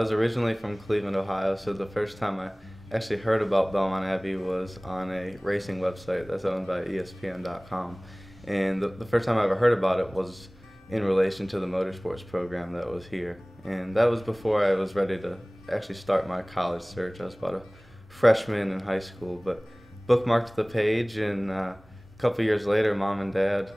I was originally from Cleveland, Ohio, so the first time I actually heard about Belmont Abbey was on a racing website that's owned by ESPN.com. And the, the first time I ever heard about it was in relation to the motorsports program that was here. And that was before I was ready to actually start my college search. I was about a freshman in high school, but bookmarked the page and uh, a couple years later, mom and dad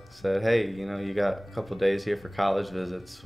said, hey, you know, you got a couple days here for college visits.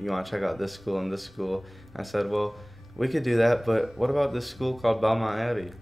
You want to check out this school and this school? I said, well, we could do that, but what about this school called Belmont Abbey?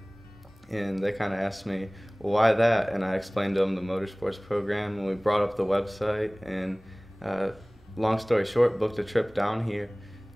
And they kind of asked me, well, why that? And I explained to them the motorsports program, and we brought up the website. And uh, long story short, booked a trip down here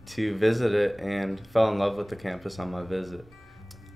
to visit it and fell in love with the campus on my visit.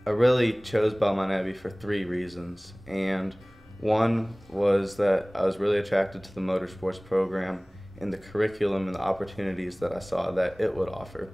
I really chose Belmont Abbey for three reasons. And one was that I was really attracted to the motorsports program and the curriculum and the opportunities that I saw that it would offer.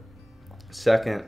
Second,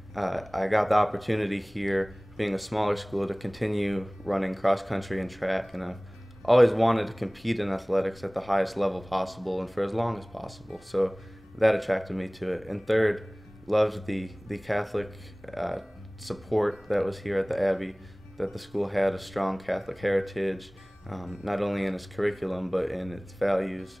uh, I got the opportunity here, being a smaller school, to continue running cross country and track, and I've always wanted to compete in athletics at the highest level possible and for as long as possible. So that attracted me to it. And third, loved the the Catholic uh, support that was here at the Abbey, that the school had a strong Catholic heritage, um, not only in its curriculum but in its values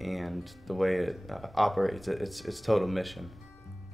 and the way it uh, operates, its its total mission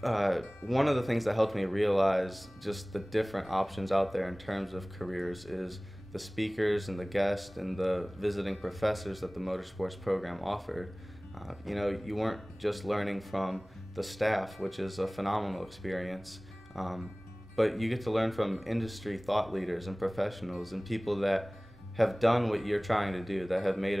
uh, one of the things that helped me realize just the different options out there in terms of careers is the speakers and the guests and the visiting professors that the motorsports program offered. Uh, you know, you weren't just learning from the staff, which is a phenomenal experience, um, but you get to learn from industry thought leaders and professionals and people that have done what you're trying to do, that have made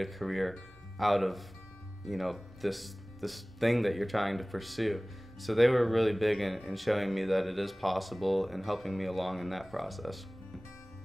a career out of, you know, this this thing that you're trying to pursue. So they were really big in, in showing me that it is possible and helping me along in that process.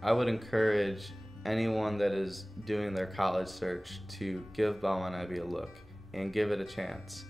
I would encourage anyone that is doing their college search to give Belmont Abbey a look and give it a chance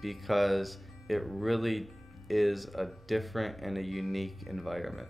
because it really is a different and a unique environment.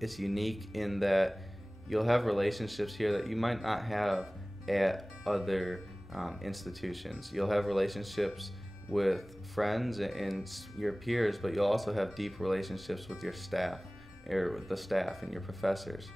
It's unique in that you'll have relationships here that you might not have at other um, institutions. You'll have relationships with friends and your peers, but you'll also have deep relationships with your staff or with the staff and your professors.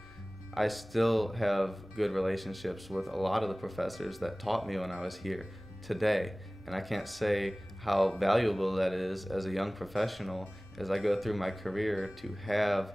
I still have good relationships with a lot of the professors that taught me when I was here today, and I can't say how valuable that is as a young professional as I go through my career to have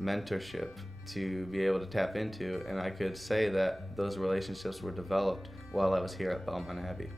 mentorship to be able to tap into, and I could say that those relationships were developed while I was here at Belmont Abbey.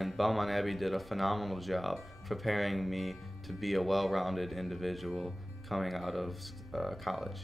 And Belmont Abbey did a phenomenal job preparing me to be a well-rounded individual coming out of uh, college.